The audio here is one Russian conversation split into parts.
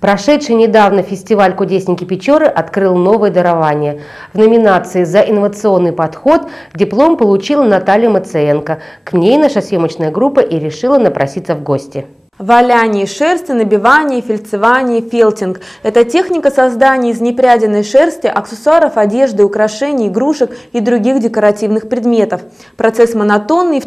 Прошедший недавно фестиваль «Кудесники Печоры» открыл новое дарование. В номинации «За инновационный подход» диплом получила Наталья Мацеенко. К ней наша съемочная группа и решила напроситься в гости. Валяние шерсти, набивание, фильцевание, фелтинг – это техника создания из непряденной шерсти аксессуаров, одежды, украшений, игрушек и других декоративных предметов. Процесс монотонный и в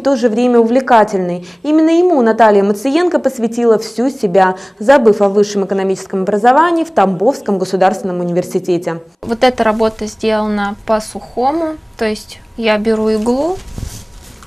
то же время увлекательный. Именно ему Наталья Мациенко посвятила всю себя, забыв о высшем экономическом образовании в Тамбовском государственном университете. Вот эта работа сделана по сухому, то есть я беру иглу,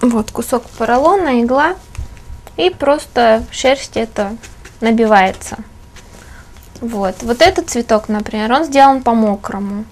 вот кусок поролона, игла, и просто шерсть это набивается. Вот. вот этот цветок, например, он сделан по мокрому.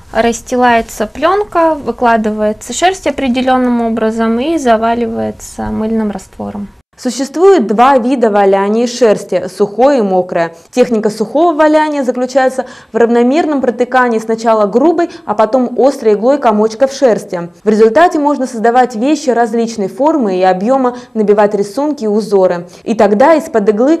Расстилается пленка, выкладывается шерсть определенным образом и заваливается мыльным раствором. Существует два вида валяния шерсти – сухое и мокрое. Техника сухого валяния заключается в равномерном протыкании сначала грубой, а потом острой иглой комочков шерсти. В результате можно создавать вещи различной формы и объема, набивать рисунки и узоры. И тогда из-под иглы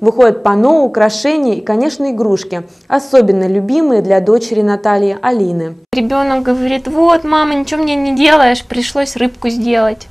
выходят панно, украшения и, конечно, игрушки, особенно любимые для дочери Натальи Алины. Ребенок говорит, вот, мама, ничего мне не делаешь, пришлось рыбку сделать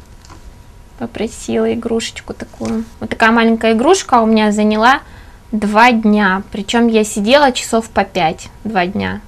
попросила игрушечку такую. Вот такая маленькая игрушка у меня заняла два дня. Причем я сидела часов по пять, два дня.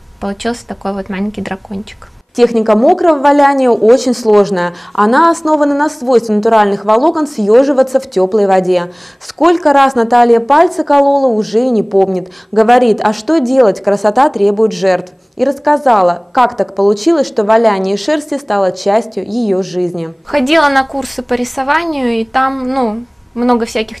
Получился такой вот маленький дракончик. Техника мокрого валяния очень сложная. Она основана на свойстве натуральных волокон съеживаться в теплой воде. Сколько раз Наталья пальцы колола, уже и не помнит. Говорит, а что делать, красота требует жертв. И рассказала, как так получилось, что валяние шерсти стало частью ее жизни. Ходила на курсы по рисованию, и там, ну, много всяких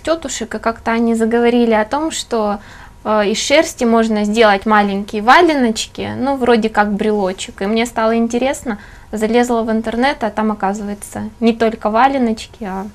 тетушек, и как-то они заговорили о том, что из шерсти можно сделать маленькие валеночки, ну, вроде как брелочек. И мне стало интересно, залезла в интернет, а там, оказывается, не только валеночки, а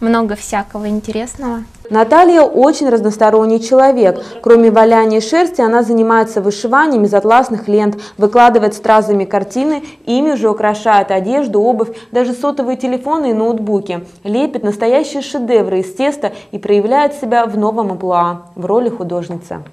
много всякого интересного. Наталья очень разносторонний человек. Кроме валяния шерсти, она занимается вышиванием из атласных лент, выкладывает стразами картины, ими же украшает одежду, обувь, даже сотовые телефоны и ноутбуки. Лепит настоящие шедевры из теста и проявляет себя в новом амплуа в роли художницы.